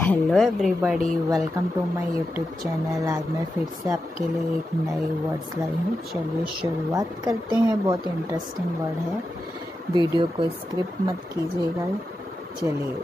Hello everybody welcome to my YouTube channel आज मैं फिर से आपके लिए एक नए वर्ड्स लाई हूँ। चलिए शुरुआत करते हैं। बहुत इंटरेस्टिंग वर्ड है। वीडियो को स्क्रिप्ट मत कीजिएगा। चलिए।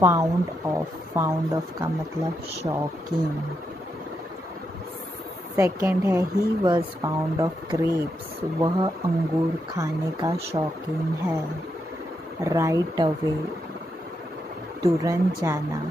फाउंड ऑफ़ फाउंड ऑफ़ का मतलब शौकीन सेकंड है he was fond of grapes वह अंगूर खाने का शौकीन है। राइट अवे तुरंत जाना।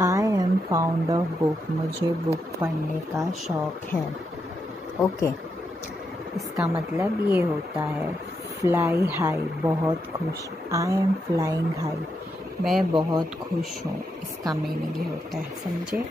I am fond of book मुझे बुक पढ़ने का शौक़ है। ओके. इसका मतलब ये होता है फ्लाई हाई बहुत खुश. आई एम फ्लाइंग हाई मैं बहुत खुश हूँ। इसका मीनिंग ये होता है, समझे?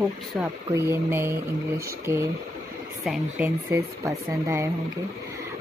होप्स आपको ये नए इंग्लिश के सेंटेंसेस पसंद आए होंगे।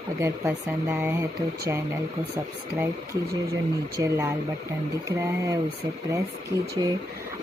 अगर पसंद आया है तो चैनल को सब्सक्राइब कीजिए। जो नीचे लाल बटन दिख रहा है, उसे प्रेस कीजिए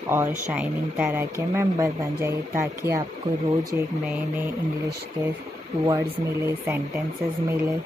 और शाइनिंग तारा के मेंबर बन जाइए ताकि आपको रोज़ एक नए नए इंग्लिश के वर्ड्स मिले सेंटेंसेस मिले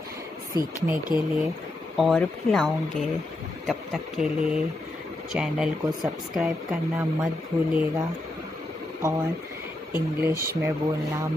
सीखने के लिए और भी लाऊँगे तब तक के लिए चैनल को सब्सक्राइब करना मत भूलिएगा और इंग्लिश में बोलना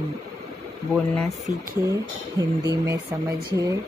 बोलना सीखे, हिंदी में समझिए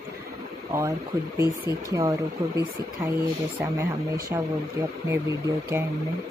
और ख़ुद भी सीखे, औरों को भी सिखाइए, जैसा मैं हमेशा बोलती हूँ अपने वीडियो के एंड में।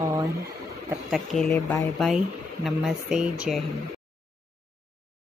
और तब तक के लिए बाय बाय नमस्ते, जय हिंद।